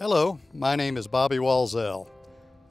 Hello, my name is Bobby Walzel.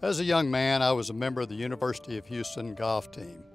As a young man, I was a member of the University of Houston golf team.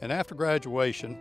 And after graduation,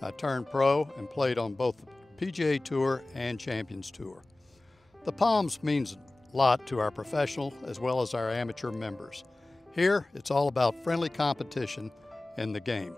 I turned pro and played on both the PGA Tour and Champions Tour. The Palms means a lot to our professional as well as our amateur members. Here, it's all about friendly competition in the game.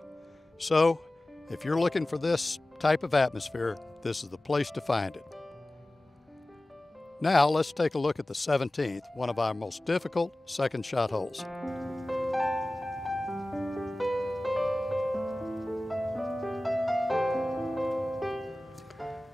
So, if you're looking for this type of atmosphere, this is the place to find it. Now let's take a look at the 17th, one of our most difficult second shot holes.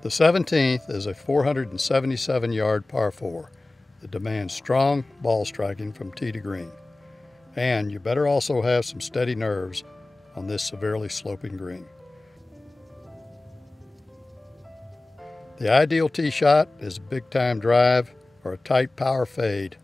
The 17th is a 477 yard par 4 that demands strong ball striking from tee to green. And you better also have some steady nerves on this severely sloping green. The ideal tee shot is a big time drive or a tight power fade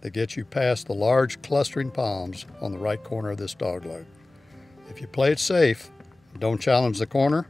that gets you past the large clustering palms on the right corner of this dogleg. If you play it safe and don't challenge the corner,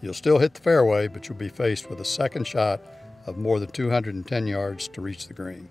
you'll still hit the fairway, but you'll be faced with a second shot of more than 210 yards to reach the green.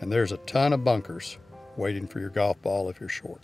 And there's a ton of bunkers waiting for your golf ball if you're short.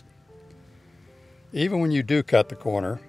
Even when you do cut the corner,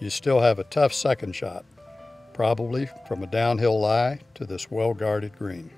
you still have a tough second shot probably from a downhill lie to this well-guarded green.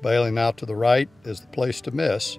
Bailing out to the right is the place to miss,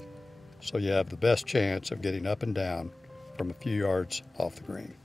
so you have the best chance of getting up and down from a few yards off the green.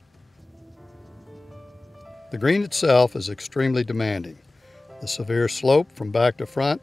The green itself is extremely demanding. The severe slope from back to front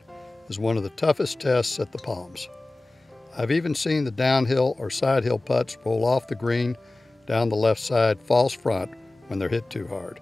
is one of the toughest tests at the Palms. I've even seen the downhill or side hill putts roll off the green down the left side false front when they're hit too hard.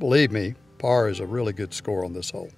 Believe me, par is a really good score on this hole.